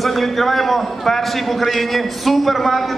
Сьогодні відкриваємо перший в Україні супермаркет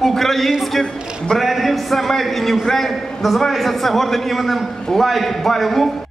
українських брендів. Все і in Ukraine. Називається це гордим іменем Like by Look.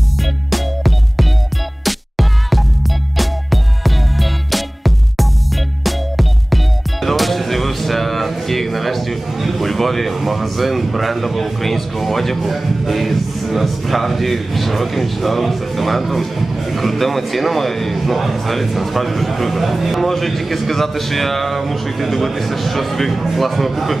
З'явився нарешті у Львові магазин брендового українського одягу і з насправді широким чудовим асортиментом і крутими цінами. І, ну, взагалі це насправді дуже круто. Можу тільки сказати, що я мушу йти дивитися, що собі класного купити.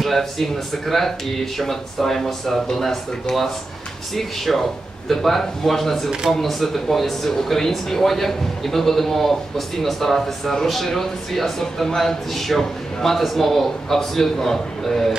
Вже всім не секрет, і що ми стараємося донести до вас всіх, що тепер можна цілком носити повністю український одяг, і ми будемо постійно старатися розширювати свій асортимент, щоб мати змогу абсолютно е,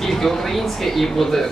тільки українське і бути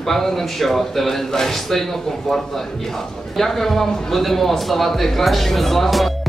впевненим, що ти виглядаєш стильно, комфортно і гарно. Дякую вам, будемо ставати кращими з вами.